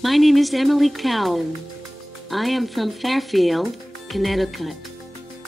My name is Emily Cowan. I am from Fairfield, Connecticut.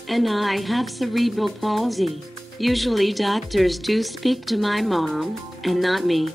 And I have cerebral palsy. Usually doctors do speak to my mom, and not me.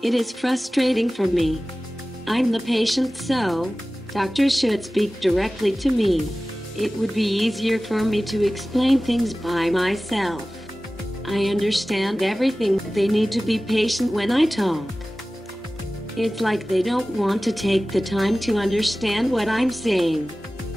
It is frustrating for me. I'm the patient, so doctors should speak directly to me. It would be easier for me to explain things by myself. I understand everything. They need to be patient when I talk. It's like they don't want to take the time to understand what I'm saying.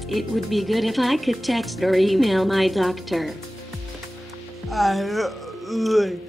It would be good if I could text or email my doctor. I would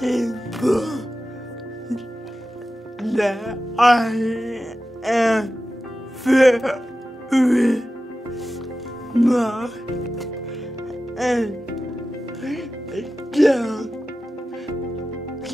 people that I am very much and don't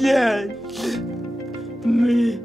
judge me.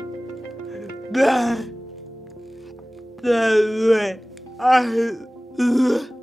By the way. I. look.